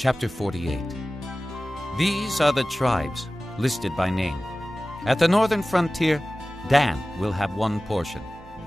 Chapter 48 These are the tribes listed by name. At the northern frontier, Dan will have one portion.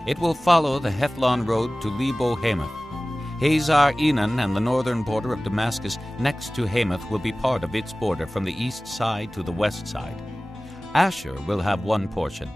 It will follow the Hethlon road to Lebo Hamath. Hazar Enan and the northern border of Damascus next to Hamath will be part of its border from the east side to the west side. Asher will have one portion.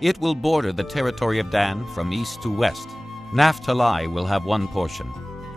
It will border the territory of Dan from east to west. Naphtali will have one portion.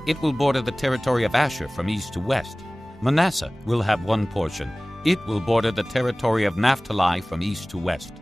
It will border the territory of Asher from east to west. Manasseh will have one portion. It will border the territory of Naphtali from east to west.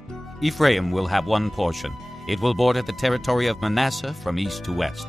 Ephraim will have one portion. It will border the territory of Manasseh from east to west.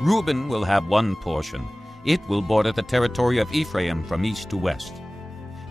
Reuben will have one portion. It will border the territory of Ephraim from east to west.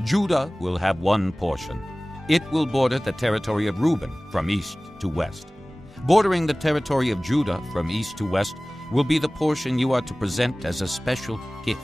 Judah will have one portion. It will border the territory of Reuben from east to west. Bordering the territory of Judah from east to west will be the portion you are to present as a special gift.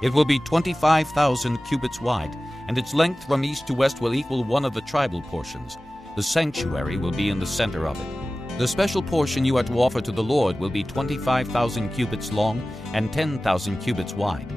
It will be 25,000 cubits wide, and its length from east to west will equal one of the tribal portions. The sanctuary will be in the center of it. The special portion you are to offer to the Lord will be 25,000 cubits long and 10,000 cubits wide.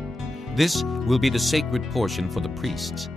This will be the sacred portion for the priests.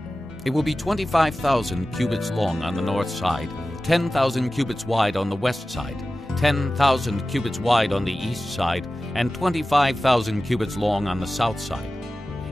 It will be 25,000 cubits long on the north side, 10,000 cubits wide on the west side, 10,000 cubits wide on the east side, and 25,000 cubits long on the south side.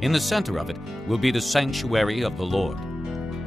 In the center of it will be the sanctuary of the Lord.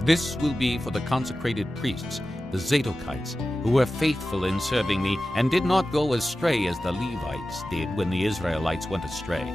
This will be for the consecrated priests, the Zadokites, who were faithful in serving me and did not go astray as the Levites did when the Israelites went astray.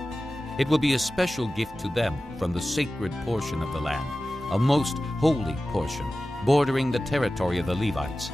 It will be a special gift to them from the sacred portion of the land, a most holy portion, bordering the territory of the Levites.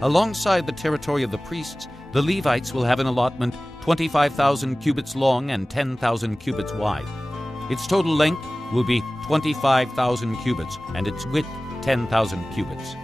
Alongside the territory of the priests, the Levites will have an allotment 25,000 cubits long and 10,000 cubits wide. Its total length will be 25,000 cubits, and its width 10,000 cubits.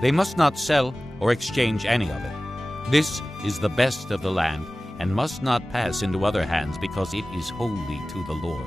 They must not sell or exchange any of it. This is the best of the land, and must not pass into other hands, because it is holy to the Lord.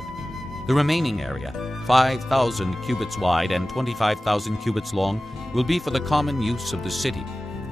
The remaining area, 5,000 cubits wide and 25,000 cubits long, will be for the common use of the city,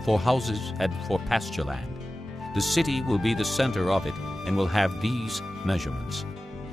for houses and for pasture land. The city will be the center of it, and will have these measurements.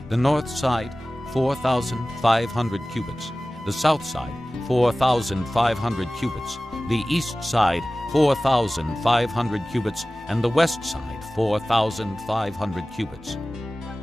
The north side, 4,500 cubits. The south side, 4,500 cubits. The east side, 4,500 cubits. And the west side, 4,500 cubits.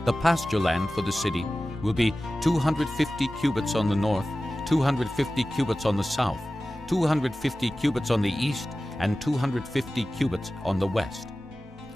The pasture land for the city will be 250 cubits on the north, 250 cubits on the south, 250 cubits on the east, and 250 cubits on the west.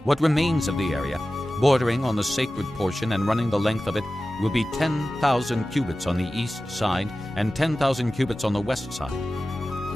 What remains of the area, bordering on the sacred portion and running the length of it, will be 10,000 cubits on the east side and 10,000 cubits on the west side.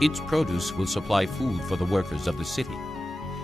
Its produce will supply food for the workers of the city.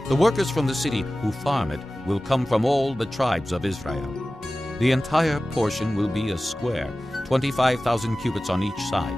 The workers from the city who farm it will come from all the tribes of Israel. The entire portion will be a square, 25,000 cubits on each side.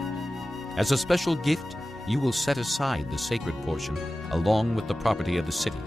As a special gift, you will set aside the sacred portion along with the property of the city.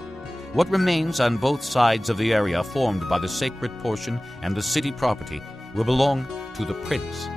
What remains on both sides of the area formed by the sacred portion and the city property will belong to the prince.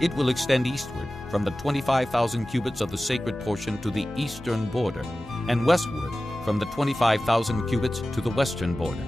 It will extend eastward from the 25,000 cubits of the sacred portion to the eastern border, and westward from the 25,000 cubits to the western border.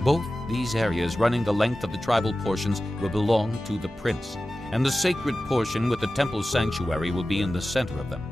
Both these areas running the length of the tribal portions will belong to the prince, and the sacred portion with the temple sanctuary will be in the center of them.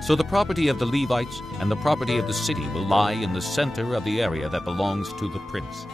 So the property of the Levites and the property of the city will lie in the center of the area that belongs to the prince.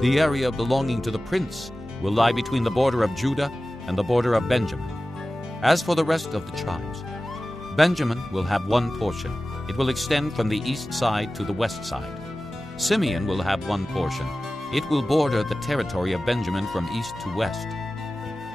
The area belonging to the prince will lie between the border of Judah and the border of Benjamin. As for the rest of the tribes, Benjamin will have one portion. It will extend from the east side to the west side. Simeon will have one portion. It will border the territory of Benjamin from east to west.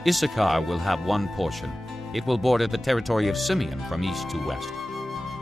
Issachar will have one portion. It will border the territory of Simeon from east to west.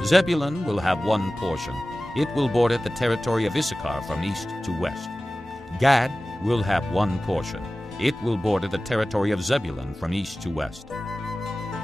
Zebulun will have one portion. It will border the territory of Issachar from east to west. Gad will have one portion. It will border the territory of Zebulun from east to west.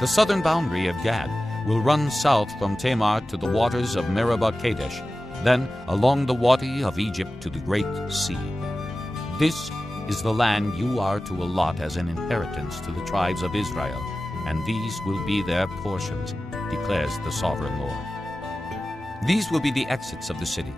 The southern boundary of Gad will run south from Tamar to the waters of Meribah Kadesh, then along the Wadi of Egypt to the great sea. This is the land you are to allot as an inheritance to the tribes of Israel, and these will be their portions, declares the sovereign Lord. These will be the exits of the city.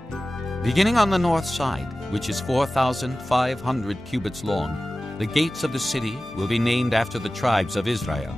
Beginning on the north side, which is 4,500 cubits long, the gates of the city will be named after the tribes of Israel.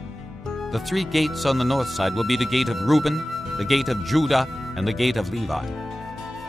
The three gates on the north side will be the gate of Reuben, the gate of Judah, and the gate of Levi.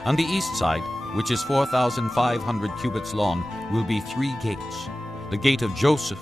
On the east side, which is 4,500 cubits long, will be three gates the gate of Joseph,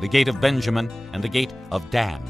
the gate of Benjamin, and the gate of Dan.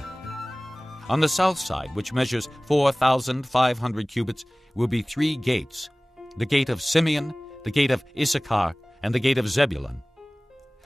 On the south side, which measures 4,500 cubits, will be three gates the gate of Simeon, the gate of Issachar, and the gate of Zebulun.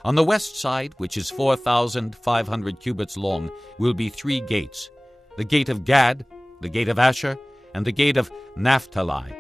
On the west side, which is 4,500 cubits long, will be three gates the gate of Gad, the gate of Asher, and the gate of Naphtali.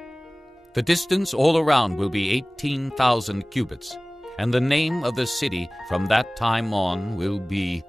The distance all around will be 18,000 cubits, and the name of the city from that time on will be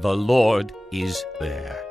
The Lord is There.